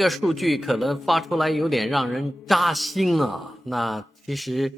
这个数据可能发出来有点让人扎心啊。那其实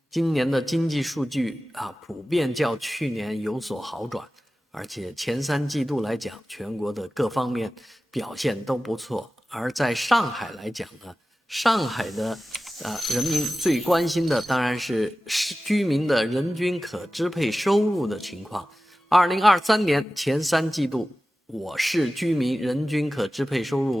今年的经济数据啊，普遍较去年有所好转，而且前三季度来讲，全国的各方面表现都不错。而在上海来讲呢，上海的呃人民最关心的当然是居民的人均可支配收入的情况。二零二三年前三季度。我市居民人均可支配收入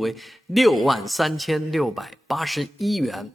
为六万三千六百八十一元，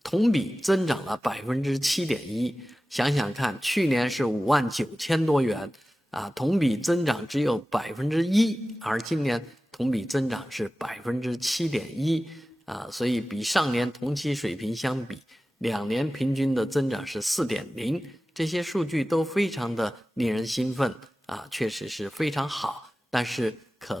同比增长了百分之七点一。想想看，去年是五万九千多元，啊，同比增长只有百分之一，而今年同比增长是百分之七点一，啊，所以比上年同期水平相比，两年平均的增长是四点零。这些数据都非常的令人兴奋，啊，确实是非常好。但是可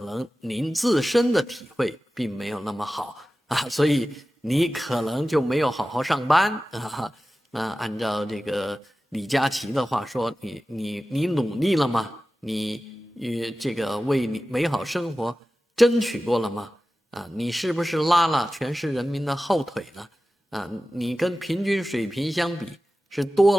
能您自身的体会并没有那么好啊，所以你可能就没有好好上班啊。那按照这个李佳琦的话说，你你你努力了吗？你与这个为你美好生活争取过了吗？啊，你是不是拉了全市人民的后腿呢？啊，你跟平均水平相比是多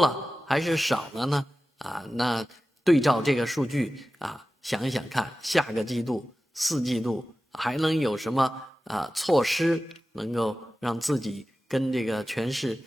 了还是少了呢？啊，那对照这个数据啊。想一想看，下个季度、四季度还能有什么啊措施能够让自己跟这个全市，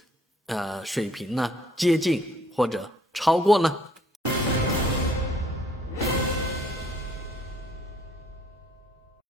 呃水平呢接近或者超过呢？